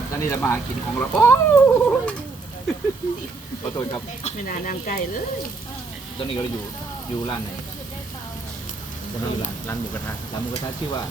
ครับตอนนี้เรามาหากินของเราโอ้ยขอโทษครับ ไม่นานางไก่เลยตอนนี้เราอยู่อยู่ร้านไหนจะมาอยู่ร้านร้านหมูกระทะร้านหมูกระทะชื่อว่า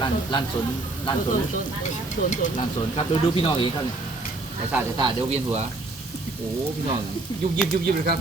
ร้านร้านสนร้านสโซนนโซนโซนโซนร้านสนครับดูดูพี่น้องอีกครับแต่ตาแต่ตาเดี๋ยวเวียนหัวโอ้โหพี่น้องยุบยิบยุบยิบเลยครับ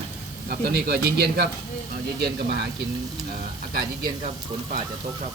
ครับตอนนี้ก็เย็นเย็นๆครับเอ่อเย็นๆก็มาหากินเอ่ออากาศเย็นๆครับฝนฟ้าจะตกครับ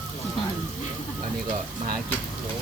ตอนนี้ก็มาหากินโอ้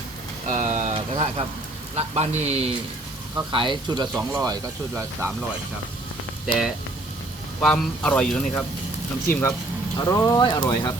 เอ่อกระทะครับละบ้านนี้เขาขายชุดละสองร้อยก็ชุดละสามร้อยนะครับ แต่ความอร่อยอยู่ตรงนี้ครับน้ำจิ้มครับ อร่อยอร่อยครับ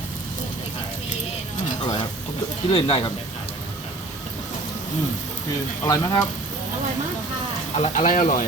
อืมอร่อยครับผมกินเล่นได้ครับ อืมคืออร่อยไหมครับอร่อยมากค่ะอะไรอะไรอร่อย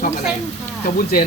ชอบอะไรวุ้นเส้นค่ะชอบวุ้นเส้น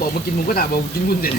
บอกมากินหมูกระทะบอกกินวุ้นเส้น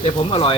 แต่ผมอร่อย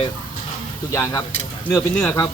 ทุกอย่างครับ เนื้อเป็นเนื้อครับ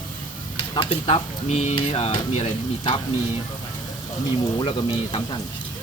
ตับเป็นตับมีเอ่อมีอะไรมีตับมีมีหมูแล้วก็มีตับสั้น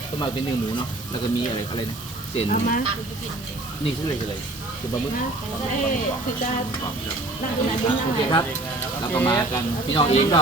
ก็มาเป็นเนื้อหมูเนาะแล้วก็มีอะไรอะไรนะเส้นเอามานี่คืออะไรคืออะไรคือปลาหมึกมาเอ้คือจะนั่งตรงไหนดีนั่งโอไหเคนครับ แล้วก็มากันพี่น้องเองก็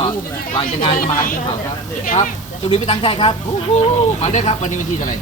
วางจะงานก็มากันที่เขาครับ ครับสุริไปตั้งใจครับฮู้ฮู้มาด้วยครับ วันนี้วันที่เท่าไหร่